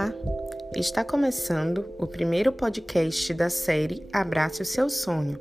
Olá! Está começando o primeiro podcast da série Abrace o Seu Sonho,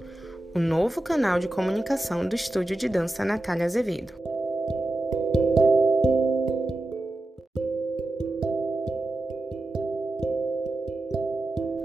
o novo canal de comunicação do estúdio de dança Natália Azevedo.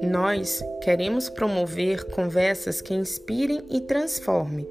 Nós queremos promover conversas que inspirem e transformem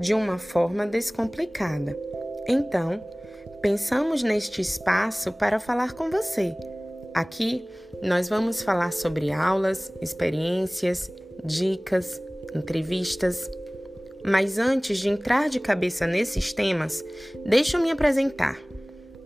de uma forma descomplicada. Então, pensamos neste espaço para falar com você. Aqui nós vamos falar sobre aulas, experiências, dicas, entrevistas. Mas antes de entrar de cabeça nesses temas, deixa eu me apresentar.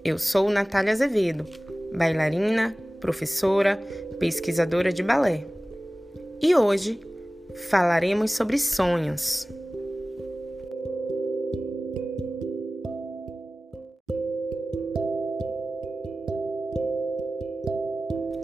Eu sou Natália Azevedo, bailarina, professora, pesquisadora de balé. E hoje falaremos sobre sonhos.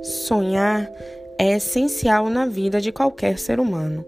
Sonhar é essencial na vida de qualquer ser humano.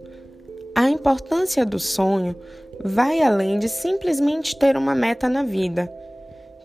A importância do sonho vai além de simplesmente ter uma meta na vida.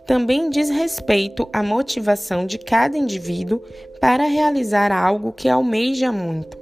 Também diz respeito à motivação de cada indivíduo para realizar algo que almeja muito.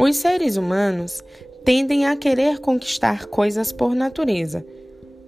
Os seres humanos tendem a querer conquistar coisas por natureza,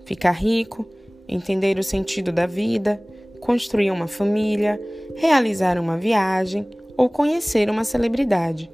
ficar rico, entender o sentido da vida, construir uma família, realizar uma viagem ou conhecer uma celebridade.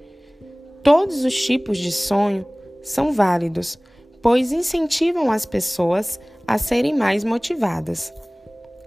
Todos os tipos de sonho são válidos, pois incentivam as pessoas a serem mais motivadas.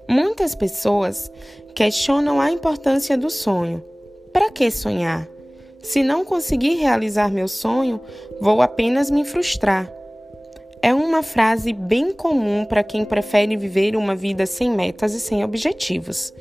Muitas pessoas questionam a importância do sonho. Para que sonhar? Se não conseguir realizar meu sonho, vou apenas me frustrar é uma frase bem comum para quem prefere viver uma vida sem metas e sem objetivos.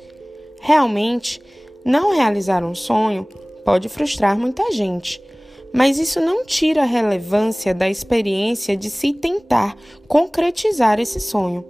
Realmente, não realizar um sonho pode frustrar muita gente, mas isso não tira a relevância da experiência de se tentar concretizar esse sonho.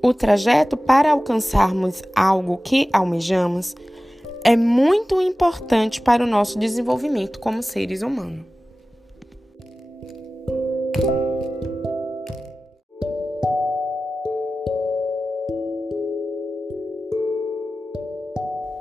O trajeto para alcançarmos algo que almejamos é muito importante para o nosso desenvolvimento como seres humanos.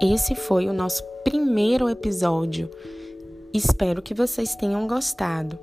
Esse foi o nosso primeiro episódio. Espero que vocês tenham gostado.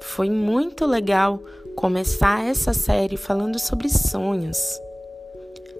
Foi muito legal começar essa série falando sobre sonhos.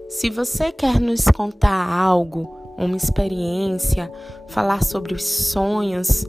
Se você quer nos contar algo, uma experiência, falar sobre os sonhos,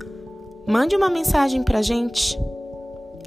mande uma mensagem para gente.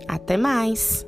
Até mais!